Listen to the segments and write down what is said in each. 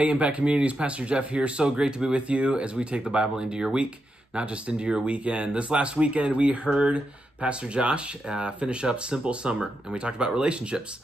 Hey, Impact Communities, Pastor Jeff here. So great to be with you as we take the Bible into your week, not just into your weekend. This last weekend, we heard Pastor Josh uh, finish up Simple Summer, and we talked about relationships.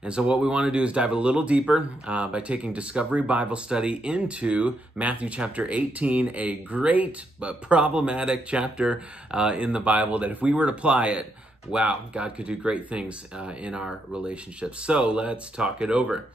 And so, what we want to do is dive a little deeper uh, by taking Discovery Bible Study into Matthew chapter 18, a great but problematic chapter uh, in the Bible that if we were to apply it, wow, God could do great things uh, in our relationships. So, let's talk it over.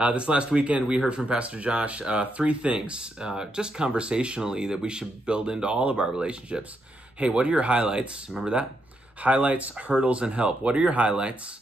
Uh, this last weekend, we heard from Pastor Josh uh, three things, uh, just conversationally, that we should build into all of our relationships. Hey, what are your highlights? Remember that? Highlights, hurdles, and help. What are your highlights?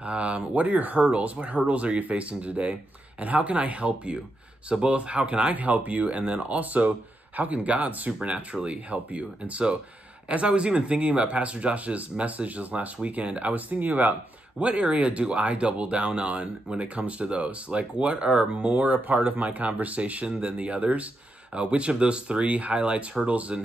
Um, what are your hurdles? What hurdles are you facing today? And how can I help you? So, both how can I help you, and then also how can God supernaturally help you? And so, as I was even thinking about Pastor Josh's message this last weekend, I was thinking about what area do I double down on when it comes to those? Like, what are more a part of my conversation than the others? Uh, which of those three highlights, hurdles, and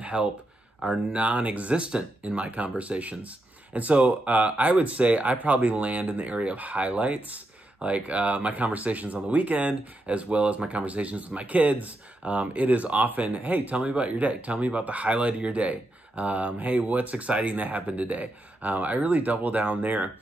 help are non existent in my conversations? And so uh, I would say I probably land in the area of highlights, like uh, my conversations on the weekend, as well as my conversations with my kids. Um, it is often, hey, tell me about your day. Tell me about the highlight of your day. Um, hey, what's exciting that happened today? Um, I really double down there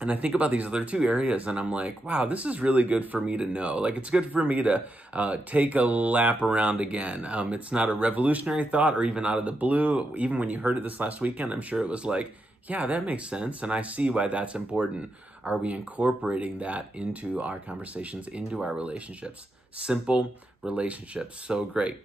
and I think about these other two areas and I'm like, wow, this is really good for me to know. Like, it's good for me to uh, take a lap around again. Um, it's not a revolutionary thought or even out of the blue. Even when you heard it this last weekend, I'm sure it was like, yeah, that makes sense. And I see why that's important. Are we incorporating that into our conversations, into our relationships? Simple relationships. So great.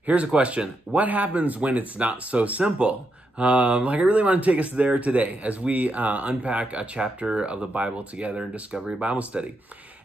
Here's a question What happens when it's not so simple? Um, like, I really want to take us there today as we uh, unpack a chapter of the Bible together in Discovery Bible Study.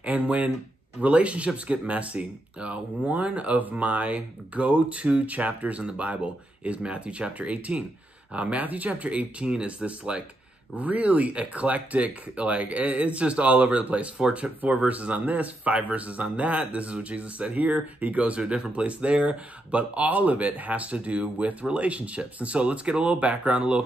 And when relationships get messy, uh, one of my go to chapters in the Bible is Matthew chapter 18. Uh, Matthew chapter 18 is this like really eclectic like it's just all over the place. Four four verses on this five verses on that. This is what jesus said here. He goes to a different place there. But all of it has to do with relationships. And so let's get a little background a little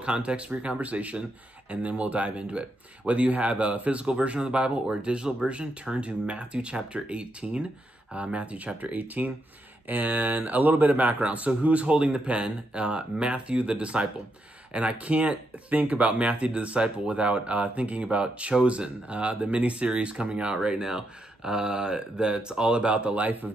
context for your conversation and then we'll dive into it. Whether you have a physical version of the bible or a digital version turn to matthew chapter 18 uh, matthew chapter 18 and a little bit of background. So who's holding the pen? Uh, matthew the disciple and I can't think about Matthew the Disciple without uh, thinking about Chosen, uh, the miniseries coming out right now uh, that's all about the life of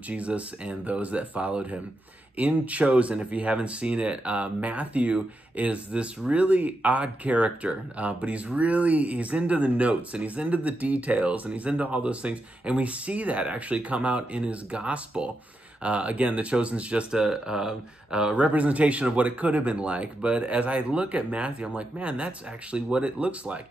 Jesus and those that followed him. In Chosen, if you haven't seen it, uh, Matthew is this really odd character, uh, but he's really he's into the notes and he's into the details and he's into all those things, and we see that actually come out in his gospel. Uh, again, The Chosen is just a, a, a, representation of what it could have been like. But as I look at Matthew, I'm like, man, that's actually what it looks like.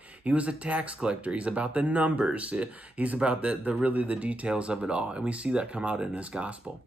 He was a tax collector. He's about the numbers. He's about the, the really the details of it all. And we see that come out in his gospel.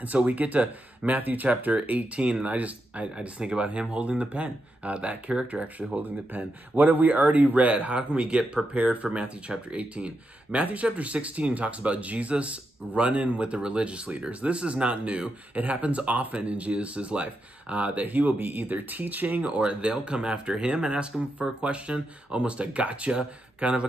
And so we get to Matthew chapter 18, and I just I, I just think about him holding the pen. Uh, that character actually holding the pen. What have we already read? How can we get prepared for Matthew chapter 18? Matthew chapter 16 talks about Jesus running with the religious leaders. This is not new. It happens often in Jesus' life uh, that he will be either teaching or they'll come after him and ask him for a question, almost a gotcha kind of a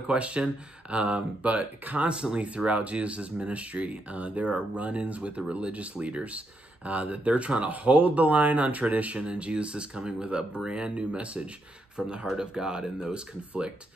question. Um, but constantly throughout Jesus' ministry, uh, there are run ins with the religious leaders. Uh, that they're trying to hold the line on tradition, and Jesus is coming with a brand new message from the heart of God, and those conflict.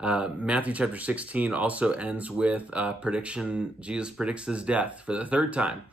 Uh, Matthew chapter 16 also ends with a prediction. Jesus predicts his death for the third time.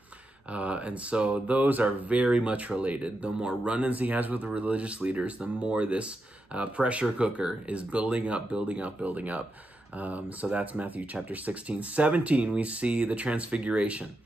Uh, and so those are very much related. The more run ins he has with the religious leaders, the more this uh, pressure cooker is building up, building up, building up. Um, so that's Matthew chapter 16. 17, we see the transfiguration.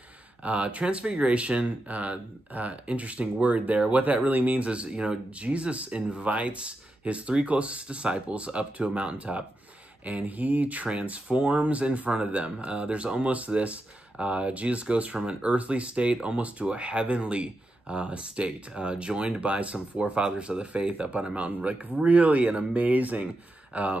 Uh, transfiguration, uh, uh, interesting word there. What that really means is, you know, Jesus invites his three closest disciples up to a mountaintop and he transforms in front of them. Uh, there's almost this uh, Jesus goes from an earthly state almost to a heavenly uh, state, uh, joined by some forefathers of the faith up on a mountain. Like, really an amazing uh,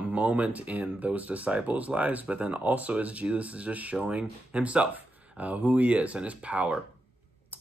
moment in those disciples' lives, but then also as Jesus is just showing himself, uh, who he is, and his power.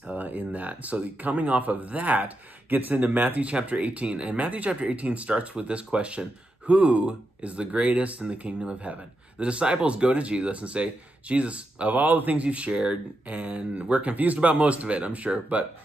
Uh, in that. So, coming off of that gets into Matthew chapter 18. And Matthew chapter 18 starts with this question Who is the greatest in the kingdom of heaven? The disciples go to Jesus and say, Jesus, of all the things you've shared, and we're confused about most of it, I'm sure, but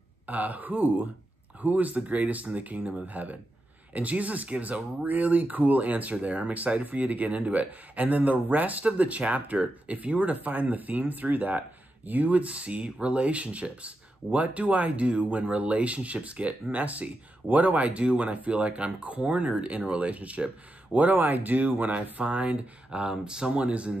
uh, who, who is the greatest in the kingdom of heaven? And Jesus gives a really cool answer there. I'm excited for you to get into it. And then the rest of the chapter, if you were to find the theme through that, you would see relationships. What do I do when relationships get messy? What do I do when I feel like I'm cornered in a relationship? What do I do when I find um, someone is in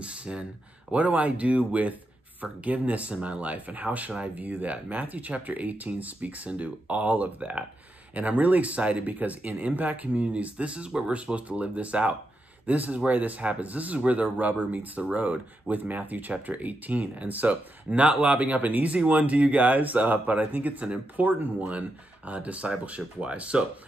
sin? What do I do with forgiveness in my life and how should I view that? Matthew chapter 18 speaks into all of that. And I'm really excited because in impact communities, this is where we're supposed to live this out. This is where this happens. This is where the rubber meets the road with Matthew chapter 18. And so, not lobbing up an easy one to you guys, uh, but I think it's an important one uh, discipleship wise. So,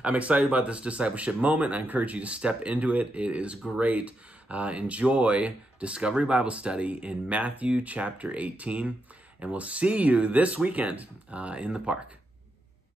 I'm excited about this discipleship moment. I encourage you to step into it. It is great. Uh, enjoy Discovery Bible Study in Matthew chapter 18. And we'll see you this weekend uh, in the park.